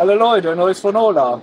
Hallo Leute, neues von Ola.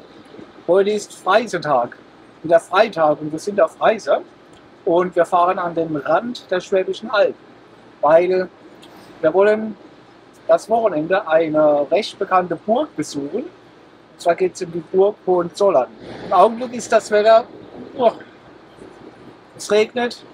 Heute ist Freisetag, wieder Freitag und wir sind auf Reise und wir fahren an den Rand der Schwäbischen Alb, weil wir wollen das Wochenende eine recht bekannte Burg besuchen. Und zwar geht es um die Burg Hohenzollern. Im Augenblick ist das Wetter, oh, es regnet,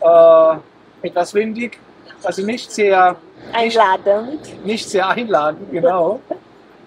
äh, etwas windig, also nicht sehr Einladend. nicht, nicht sehr einladend, genau.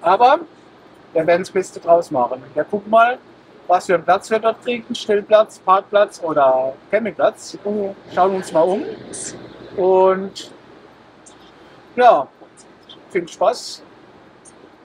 Aber wir werden das Beste draus machen. Wir gucken mal, was für einen Platz wir dort kriegen. Stellplatz, Parkplatz oder Campingplatz. Schauen uns mal um. Und ja, viel Spaß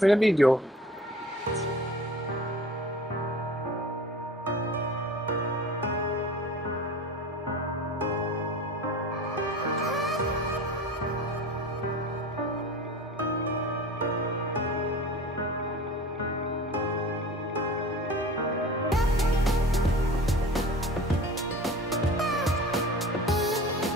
mit dem Video.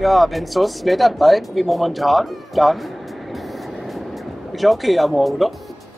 Ja, wenn so das Wetter bleibt wie momentan, dann ist ja okay, Amor, oder?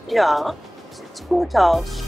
Ja, sieht gut aus.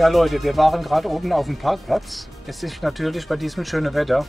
Ja, Leute, wir waren gerade oben auf dem Parkplatz. Es ist natürlich bei diesem schönen Wetter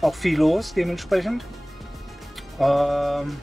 auch viel los, dementsprechend. Ähm,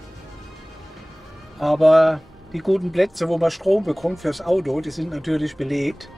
aber die guten Plätze, wo man Strom bekommt fürs Auto, die sind natürlich belegt.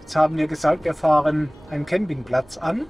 Jetzt haben wir gesagt, wir fahren einen Campingplatz an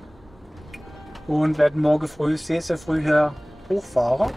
und werden morgen früh sehr, sehr früh hier hochfahren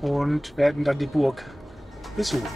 und werden dann die Burg besuchen.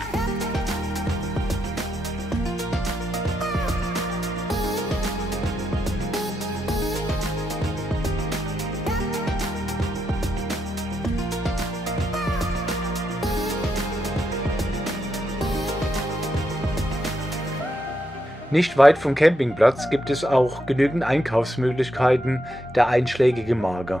Nicht weit vom Campingplatz gibt es auch genügend Einkaufsmöglichkeiten der einschlägigen Marke.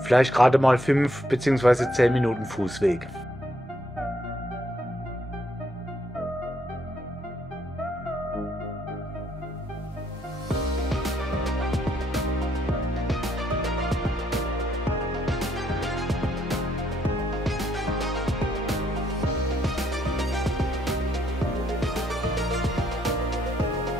Vielleicht gerade mal 5 bzw. 10 Minuten Fußweg.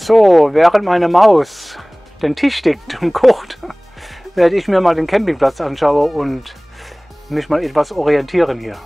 So, während meine Maus den Tisch deckt und kocht, werde ich mir mal den Campingplatz anschauen und mich mal etwas orientieren hier.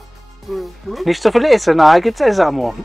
Nicht so viel Essen, nahe gibt es Essen am Morgen.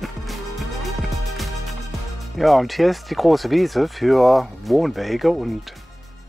Ja, und hier ist die große Wiese für Wohnwege und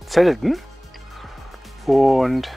Zelten. Und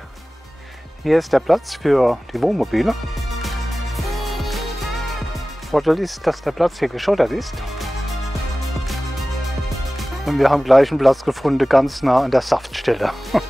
hier ist der Platz für die Wohnmobile. Vorteil ist, dass der Platz hier geschottert ist. Und wir haben gleich einen Platz gefunden, ganz nah an der Saftstelle.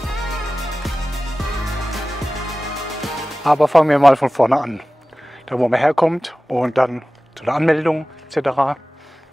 Aber fangen wir mal von vorne an. Da wo man herkommt und dann zu der Anmeldung etc.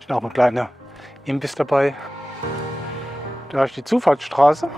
Ist auch ein kleiner Imbiss dabei. Da ist die Zufahrtsstraße.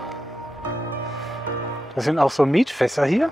Das sind auch so Mietfässer hier.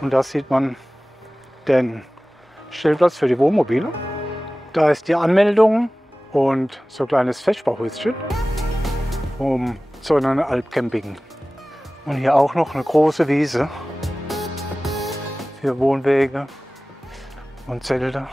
Und da sieht man den Stellplatz für die Wohnmobile. Da ist die Anmeldung und so ein kleines Feschbauhäuschen vom Zonnerne Alpcamping. Und hier auch noch eine große Wiese für Wohnwege und Zelte.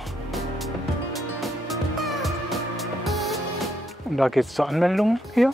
Und da geht es zur Anmeldung hier.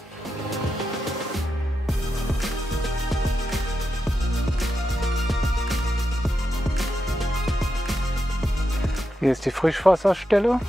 Hier ist die Frischwasserstelle.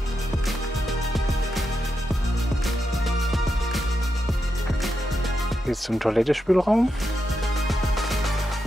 Hier ist zum Toilettespülraum.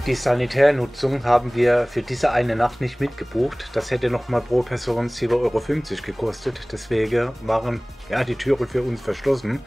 Die Sanitärnutzung haben wir für diese eine Nacht nicht mitgebucht. Das hätte nochmal pro Person 7,50 Euro gekostet. Deswegen waren ja, die Türen für uns verschlossen.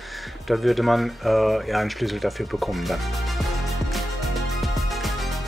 Da würde man äh, ja einen Schlüssel dafür bekommen dann.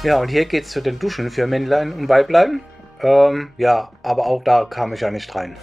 Ja, und hier geht es zu den Duschen für Männlein und Weiblein. Ähm, ja, aber auch da kam ich ja nicht rein.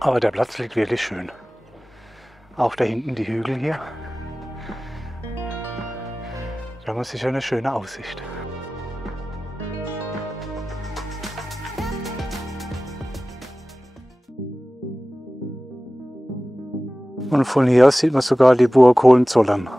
Aber der Platz liegt wirklich schön. Auch da hinten die Hügel hier. Da muss ich eine schöne Aussicht. Und von hier sieht man sogar die Burg Hohenzollern.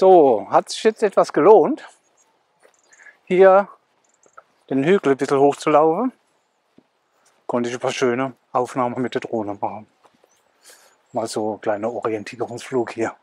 So, hat sich jetzt etwas gelohnt, hier den Hügel ein bisschen hochzulaufen. Konnte ich ein paar schöne Aufnahmen mit der Drohne machen. Mal so ein kleiner Orientierungsflug hier.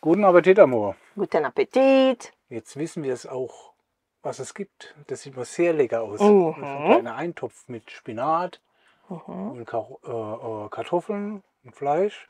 Guten Appetit, Amor. Guten Appetit. Jetzt wissen wir es auch, was es gibt. Das sieht mal sehr lecker aus. Mhm. Ein kleiner Eintopf mit Spinat Mhm. und äh, äh, Kartoffeln und Fleisch.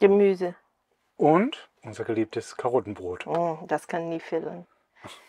Gemüse. Und unser geliebtes Karottenbrot. Mm, das kann nie fehlen.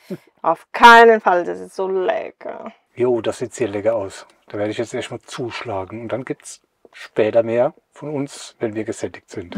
Auf keinen Fall, das ist so lecker. Jo, das sieht sehr lecker aus. Da werde ich jetzt erstmal zuschlagen. Und dann gibt es später mehr von uns, wenn wir gesättigt sind.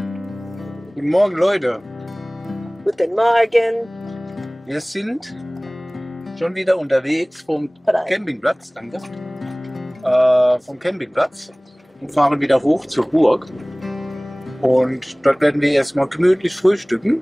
Guten Morgen, Leute. Guten Morgen. Wir sind schon wieder unterwegs vom. Campingplatz, danke. Äh, vom Campingplatz und fahren wieder hoch zur Burg. Und dort werden wir erstmal gemütlich frühstücken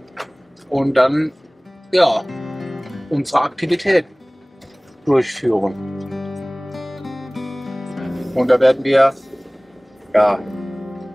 und dann, ja, unsere Aktivität durchführen. Und da werden wir, ja,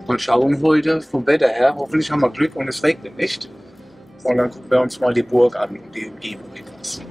mal schauen heute vom Wetter her. Hoffentlich haben wir Glück und es regnet nicht. Und dann gucken wir uns mal die Burg an und die Umgebung etwas.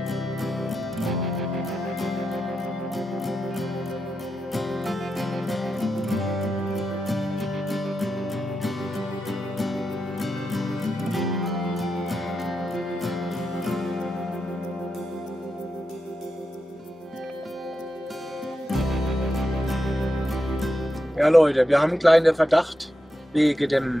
Ja Leute, wir haben einen kleinen Verdacht wegen dem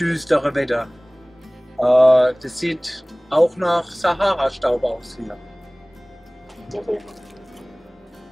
düsteren Wetter. Äh, das sieht auch nach Sahara-Staub aus hier.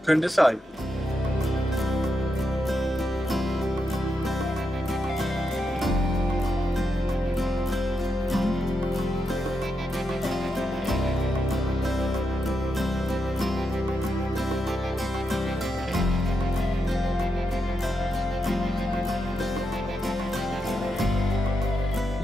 Könnte sein.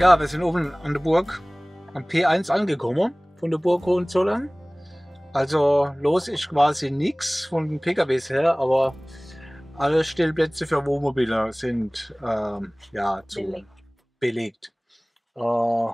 Ja, wir sind oben an der Burg am P1 angekommen von der Burg Hohenzollern. Also los ist quasi nichts von den PKWs her, aber alle Stellplätze für Wohnmobile sind ähm, ja, zu Belegt. belegt. Äh,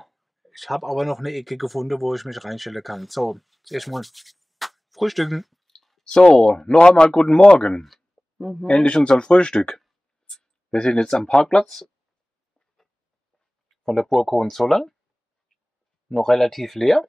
ich habe aber noch eine Ecke gefunden, wo ich mich reinstellen kann. So, erstmal frühstücken. So, noch einmal guten Morgen. Mhm. Endlich unser Frühstück. Wir sind jetzt am Parkplatz von der Burg Hohenzollern. Noch relativ leer.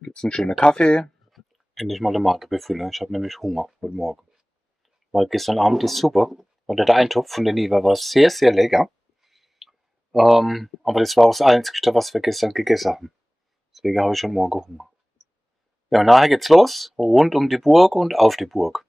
Gibt's einen schönen Kaffee, endlich mal den Magen befüllen. Ich habe nämlich Hunger heute Morgen. Weil gestern Abend die Suppe oder der Eintopf von der Niva war sehr, sehr lecker. Ähm, aber das war auch das Einzige, was wir gestern gegessen haben. Deswegen habe ich schon morgen Hunger. Ja, und nachher geht's los, rund um die Burg und auf die Burg.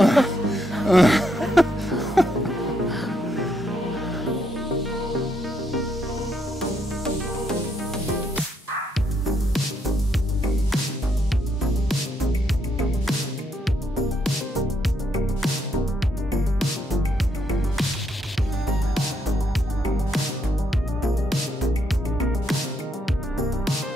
嗯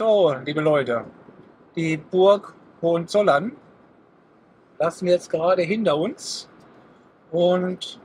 So, liebe Leute, die Burg Hohenzollern lassen wir jetzt gerade hinter uns und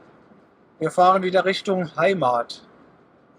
wir fahren wieder Richtung Heimat.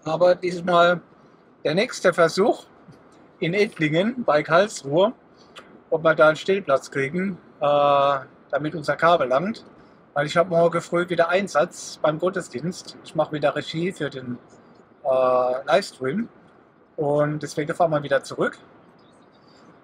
Aber diesmal der nächste Versuch in Ettlingen bei Karlsruhe, ob wir da einen Stillplatz kriegen, äh, damit unser Kabel langt. Weil ich habe morgen früh wieder Einsatz beim Gottesdienst. Ich mache wieder Regie für den äh, Livestream. Und deswegen fahren wir wieder zurück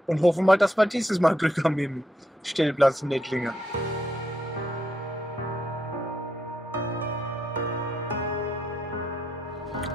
und hoffen mal, dass wir dieses Mal Glück haben im Stellplatz in Ettlingen.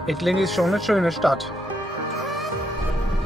Ettlingen ist schon eine schöne Stadt.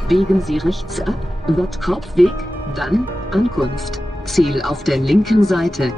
Biegen Sie rechts ab, wird Korbweg, dann Ankunft. Ziel auf der linken Seite.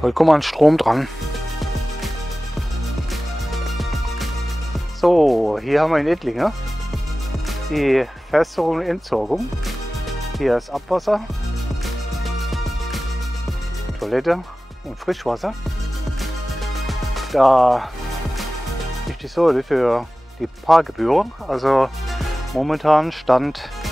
Heute kommt mal ein Strom dran. So, hier haben wir in Ettlinge die Fässerung und Entsorgung. Hier ist Abwasser, Toilette und Frischwasser. Da ist die Säule für die Parkgebühr. Also momentan Stand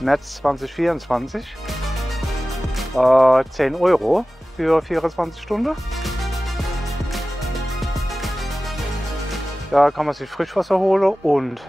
März 2024 äh, 10 Euro für 24 Stunden. Da kann man sich Frischwasser holen und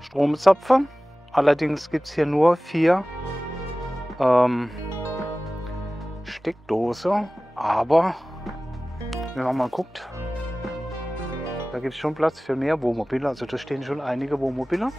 Strom zapfen. Allerdings gibt es hier nur vier ähm, Steckdose. Aber wenn man mal guckt, da gibt es schon Platz für mehr Wohnmobile. Also da stehen schon einige Wohnmobile.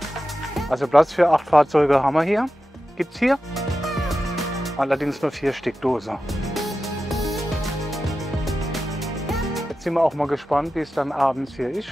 Also Platz für acht Fahrzeuge haben wir hier. Gibt es hier. Allerdings nur vier Steckdosen. Sind wir auch mal gespannt, wie es dann abends hier ist.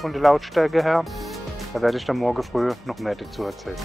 Von der Lautstärke her. Da werde ich dann morgen früh noch mehr dazu erzählen.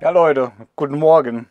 Ja Leute, guten Morgen.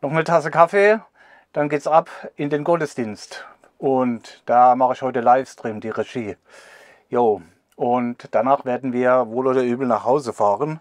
Noch eine Tasse Kaffee, dann geht's ab in den Gottesdienst. Und da mache ich heute Livestream, die Regie. Jo, und danach werden wir wohl oder übel nach Hause fahren,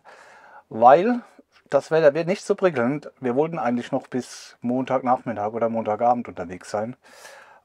weil das Wetter wird nicht so prickelnd. Wir wollten eigentlich noch bis Montagnachmittag oder Montagabend unterwegs sein.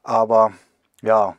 Aber ja,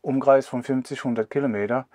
Umkreis von 50, 100 Kilometer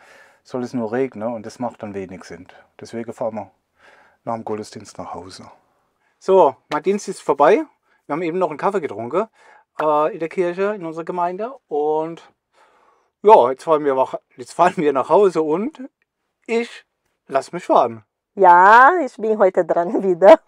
soll es nur regnen und das macht dann wenig Sinn. Deswegen fahren wir nach dem Gottesdienst nach Hause. So, mein Dienst ist vorbei. Wir haben eben noch einen Kaffee getrunken äh, in der Kirche, in unserer Gemeinde. Und ja, jetzt fahren wir, jetzt fahren wir nach Hause und ich lasse mich fahren. Ja, ich bin heute dran wieder.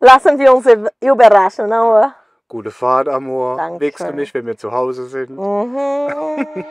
Lassen wir uns überraschen, aber. Gute Fahrt, Amor. Danke. Wächst du mich, wenn wir zu Hause sind? Mhm.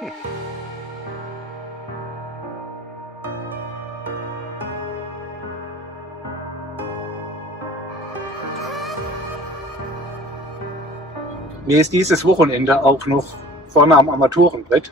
Mir ist dieses Wochenende auch noch vorne am Armaturenbrett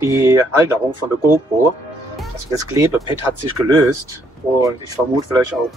die Halterung von der GoPro, also das Klebepad hat sich gelöst und ich vermute vielleicht auch,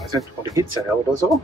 weiß nicht, von der Hitze her oder so.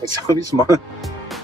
Jetzt habe ich es mal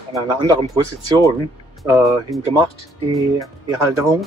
an einer anderen Position äh, hingemacht, die, die Halterung.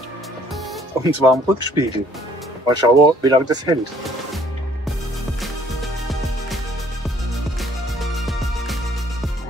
Und zwar am Rückspiegel. Mal schauen, wie lange das hält.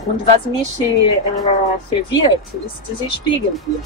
Und was mich äh, verwirrt, ist dieser Spiegel hier.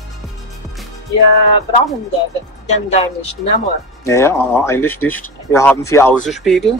Wir brauchen den- gar nicht, ne? Nee, äh, eigentlich nicht. Wir haben vier Außenspiegel,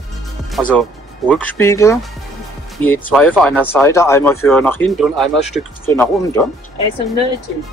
also Rückspiegel, je zwei auf einer Seite, einmal für nach hinten und einmal ein Stück für nach unten. Also nötig.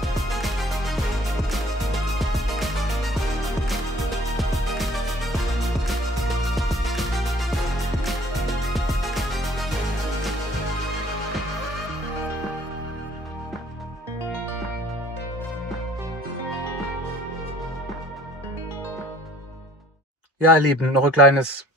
Ja, ihr Lieben, noch ein kleines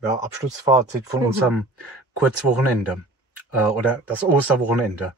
ja, Abschlussfazit von Mhm. unserem Kurzwochenende äh, oder das Osterwochenende.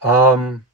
Ähm,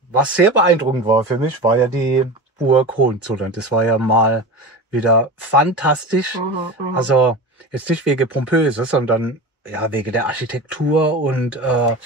was sehr beeindruckend war für mich, war ja die Burg Hohenzollern. Das war ja mal wieder fantastisch. Mhm, mhm. Also jetzt nicht wegen Pompöse, sondern ja wegen der Architektur und äh,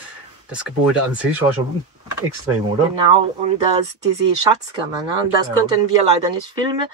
das Gebäude an sich war schon extrem, oder? Genau, und das, diese Schatzkammer, ne? das Ja. könnten wir leider nicht filmen,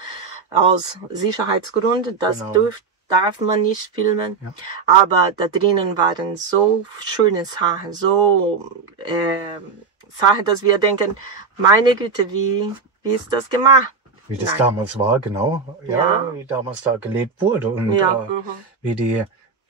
aus Sicherheitsgründen. Das Genau. dürf, darf man nicht filmen. Ja. Aber da drinnen waren so schöne Sachen, so äh, Sachen, dass wir denken, meine Güte, wie, wie ist das gemacht? Wie das Nein. damals war, genau. Ja, Ja. wie damals da gelebt wurde und Ja, äh, mhm. wie die,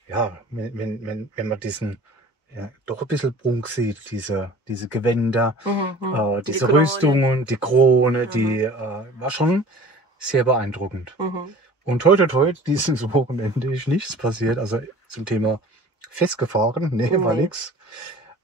ja, wenn, wenn, wenn, man diesen, ja, doch ein bisschen Prunk sieht, diese, diese Gewänder, Mhm, mhm. äh, Die diese Krone. Rüstungen, die Krone, die äh, war schon sehr beeindruckend. Mhm. Und heute, heute, dieses Wochenende ist nichts passiert, also zum Thema festgefahren, nee, war Nee. nix.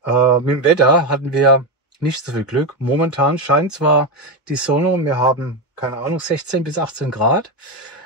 Äh, mit dem Wetter hatten wir nicht so viel Glück. Momentan scheint zwar die Sonne und wir haben, keine Ahnung, 16 bis 18 Grad.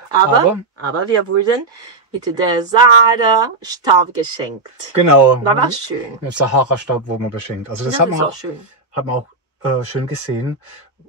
Aber, Aber- aber, wir wurden mit der Sarah Stab geschenkt. Genau. Da war schön. Mit Sahara-Staub wurden wir beschenkt. Also das Ja, hat man auch schön. hat man auch äh, schön gesehen,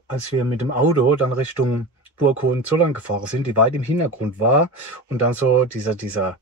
als wir mit dem Auto dann Richtung Burg Hohenzollern gefahren sind, die weit im Hintergrund war und dann so dieser, dieser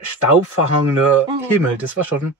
staubverhangene Mhm. Himmel, das war schon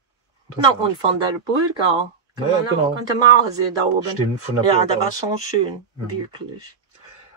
Na, und von der Burg auch. Kann Ja, man genau. auch, konnte man auch sehen da oben. Stimmt, von der ja, Burg da war schon schön, Mhm. wirklich.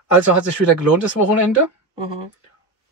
Also hat sich wieder gelohnt das Wochenende. Mhm.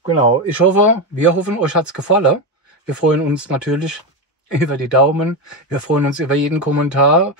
Genau. Ich hoffe, wir hoffen, euch hat's gefallen. Wir freuen uns natürlich über die Daumen. Wir freuen uns über jeden Kommentar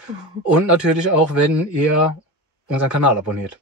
und natürlich auch, wenn ihr unseren Kanal abonniert.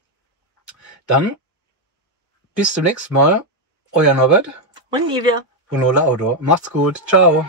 Dann bis zum nächsten Mal. Euer Norbert Und Nivea. von Nola Auto. Macht's gut. Ciao.